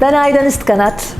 Ben Aydan Üstkanat.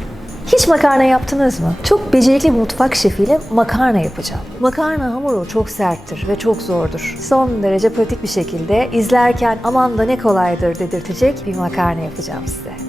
Hiç makarna yaptınız mı? Çok becerikli bir mutfak şefiyle makarna yapacağım. Makarna hamuru çok serttir ve çok zordur. Son derece pratik bir şekilde izlerken aman da ne kolaydır dedirtecek bir makarna yapacağım size.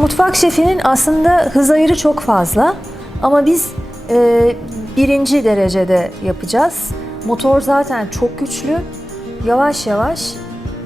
Mutfak şefinin aslında hız ayırı çok fazla ama biz e, birinci derecede yapacağız. Motor zaten çok güçlü. Yavaş yavaş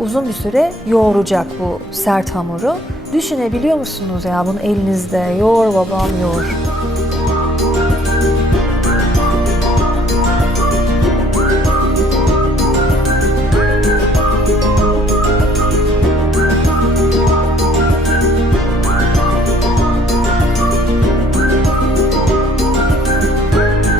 uzun bir süre yoğuracak bu sert hamuru. Düşünebiliyor musunuz ya bunu elinizde yoğur babam yoğur.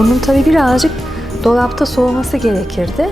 Bunun tabii birazcık dolapta soğuması gerekirdi.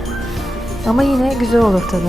Ama yine güzel olur tabii.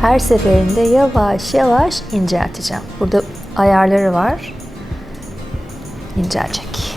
Her seferinde yavaş yavaş incelteceğim. Burada ayarları var. İncelecek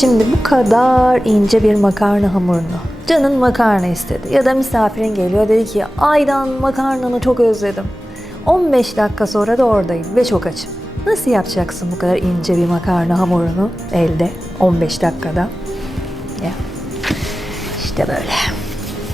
Şimdi bu kadar ince bir makarna hamurunu. Canın makarna istedi ya da misafirin geliyor dedi ki Aydan makarnanı çok özledim. 15 dakika sonra da oradayım ve çok açım. Nasıl yapacaksın bu kadar ince bir makarna hamurunu elde 15 dakikada? Ya. İşte böyle.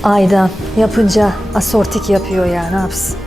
Aydan yapınca asortik yapıyor ya ne yapsın?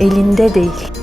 Elinde değil.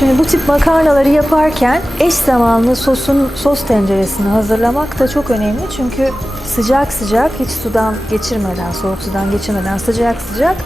Şimdi bu tip makarnaları yaparken eş zamanlı sosun sos tenceresini hazırlamak da çok önemli. Çünkü sıcak sıcak hiç sudan geçirmeden, soğuk sudan geçirmeden sıcak sıcak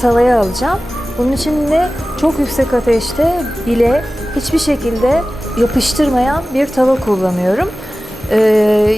tavaya alacağım. Bunun için de çok yüksek ateşte bile hiçbir şekilde yapıştırmayan bir tava kullanıyorum. Ee,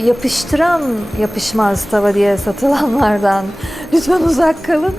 yapıştıran yapışmaz tava diye satılanlardan lütfen uzak kalın.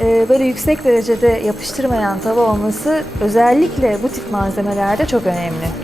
Ee, böyle yüksek derecede yapıştırmayan tava olması özellikle bu tip malzemelerde çok önemli.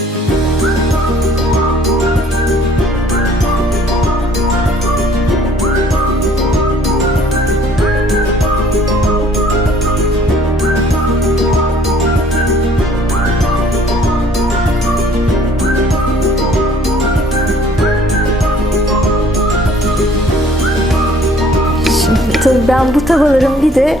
Ben bu tavaların bir de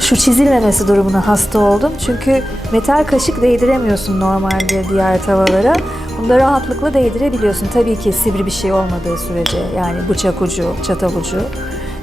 şu çizilmemesi durumuna hasta oldum. Çünkü metal kaşık değdiremiyorsun normalde diğer tavalara. Bunda rahatlıkla değdirebiliyorsun. Tabii ki sivri bir şey olmadığı sürece yani bıçak ucu, çatal ucu.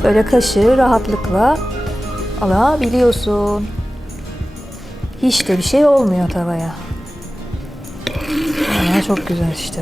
Böyle kaşığı rahatlıkla alabiliyorsun. Hiç de bir şey olmuyor tavaya. Ama çok güzel işte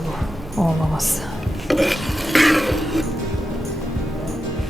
bu olmaması.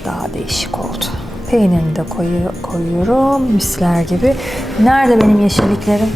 Daha değişik oldu. Peynirini de koyu- koyuyorum misler gibi. Nerede benim yeşilliklerim?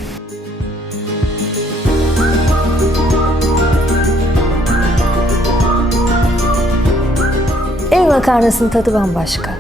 Ev makarnasının tadı bambaşka.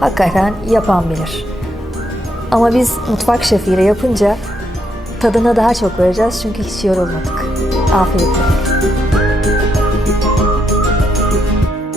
Hakikaten yapan bilir. Ama biz mutfak şefiyle yapınca tadına daha çok vereceğiz çünkü hiç yorulmadık. Afiyet olsun.